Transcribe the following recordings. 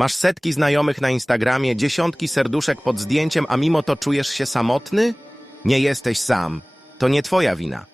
Masz setki znajomych na Instagramie, dziesiątki serduszek pod zdjęciem, a mimo to czujesz się samotny? Nie jesteś sam. To nie twoja wina.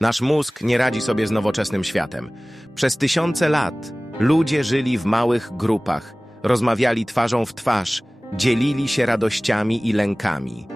Nasz mózg nie radzi sobie z nowoczesnym światem. Przez tysiące lat ludzie żyli w małych grupach, rozmawiali twarzą w twarz, dzielili się radościami i lękami.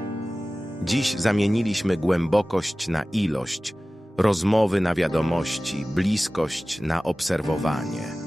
Dziś zamieniliśmy głębokość na ilość, rozmowy na wiadomości, bliskość na obserwowanie.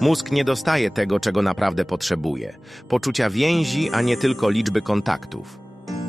Mózg nie dostaje tego, czego naprawdę potrzebuje poczucia więzi, a nie tylko liczby kontaktów.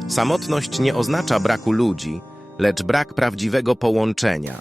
Samotność nie oznacza braku ludzi, lecz brak prawdziwego połączenia.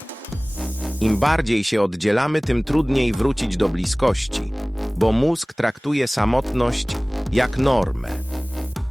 Im bardziej się oddzielamy, tym trudniej wrócić do bliskości, bo mózg traktuje samotność jak normę.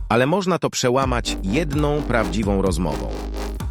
Ale można to przełamać jedną prawdziwą rozmową,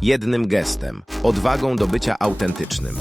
jednym gestem, odwagą do bycia autentycznym.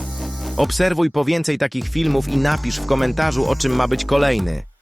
Obserwuj po więcej takich filmów i napisz w komentarzu, o czym ma być kolejny.